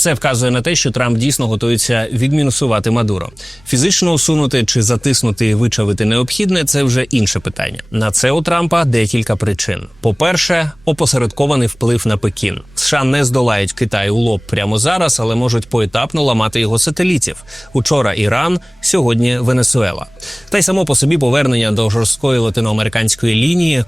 Все вказує на те, що Трамп дійсно готується відмінусувати Мадуро. Фізично усунути чи затиснути і вичавити необхідне це вже інше питання. На це у Трампа декілька причин. По-перше, опосередкований вплив на Пекін. США не здолають Китай у лоб прямо зараз, але можуть поетапно ламати його сателітів. Учора Іран, сьогодні Венесуела. Та й само по собі повернення до жорсткої латиноамериканської лінії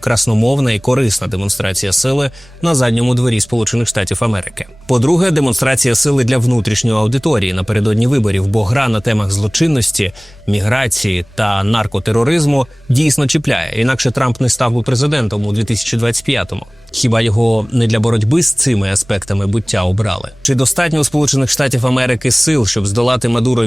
красномовна і корисна демонстрація сили на задньому дворі Сполучених Штатів Америки. По-друге, демонстрація сили для внутрішньої аудиторії напередодні виборів, бо гра на темах злочинності, міграції та наркотероризму дійсно чіпляє. Інакше Трамп не став би президентом у 2025-му. Хіба його не для боротьби з цими аспектами буття обрали? Чи достатньо у Сполучених Штатів Америки сил, щоб здолати Мадуро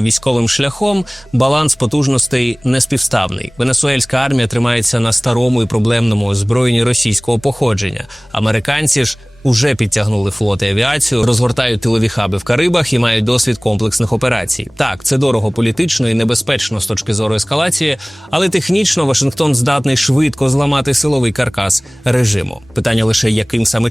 військовим шляхом? Баланс потужностей неспівставний. Венесуельська армія тримається на старому і проблемному озброєнні російського походження. Американці ж уже підтягнули флот і авіацію, розгортають тилові хаби в Карибах і мають досвід комплексних операцій. Так, це дорого політично і небезпечно з точки зору ескалації, але технічно Вашингтон здатний швидко зламати силовий каркас режиму. Питання лише яким саме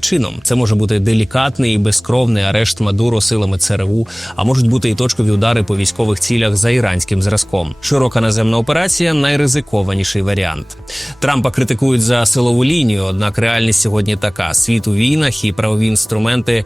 чином це може бути делікатний і безкровний арешт Мадуро силами ЦРУ, а можуть бути і точкові удари по військових цілях за іранським зразком. Широка наземна операція найризикованіший варіант. Трампа критикують за силову лінію, однак реальність сьогодні така: світ у війнах і правові інструменти.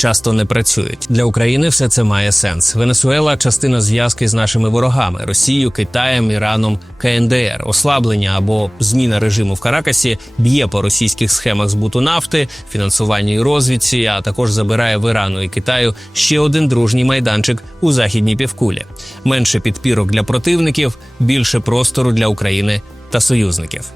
Часто не працюють для України. Все це має сенс. Венесуела частина зв'язки з нашими ворогами Росією, Китаєм, Іраном, КНДР. Ослаблення або зміна режиму в Каракасі б'є по російських схемах збуту нафти, фінансуванню і розвідці, а також забирає в Ірану і Китаю ще один дружній майданчик у західній півкулі. Менше підпірок для противників, більше простору для України та союзників.